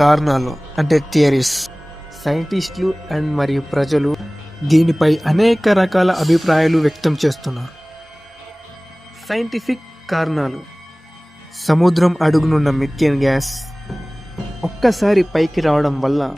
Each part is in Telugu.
కారణాలు అంటే థియరీస్. సైంటిస్టులు అండ్ మరియు ప్రజలు దీనిపై అనేక రకాల అభిప్రాయాలు వ్యక్తం చేస్తున్నారు. సైంటిఫిక్ కారణాలు. సముద్రం అడుగునున్న మిథేన్ గ్యాస్ ఒక్కసారి పైకి రావడం వల్ల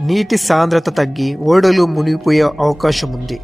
నీటి సాంద్రత తగ్గి ఓడలు మునిగిపోయే అవకాశం ఉంది.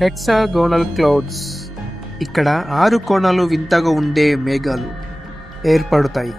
హెక్సాగోనల్ క్లౌడ్స్ ఇక్కడ ఆరు కోణాలు వింతగా ఉండే మేఘాలు ఏర్పడతాయి.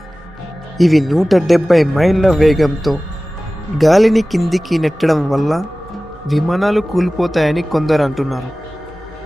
ఇవి నూట డెబ్బై మైళ్ళ వేగంతో గాలిని కిందికి నెట్టడం వల్ల విమానాలు కూలిపోతాయని కొందరు అంటున్నారు.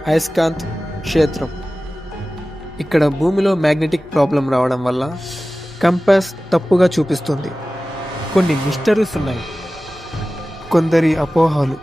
అయస్కాంత్ క్షేత్రం. ఇక్కడ భూమిలో మ్యాగ్నెటిక్ ప్రాబ్లం రావడం వల్ల కంపాస్ తప్పుగా చూపిస్తుంది. కొన్ని మిస్టరీస్ ఉన్నాయి. కొందరి అపోహలు.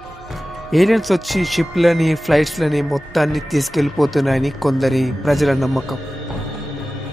ఏలియన్స్ వచ్చి షిప్లని ఫ్లైట్స్లని మొత్తాన్ని తీసుకెళ్ళిపోతున్నాయని కొందరి ప్రజల నమ్మకం.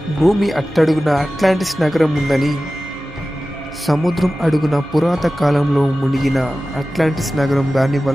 భూమి అట్టడుగున అట్లాంటిస్ నగరం ఉందని సముద్రం అడుగున పురాత కాలంలో మునిగిన అట్లాంటిస్ నగరం దానివల్ల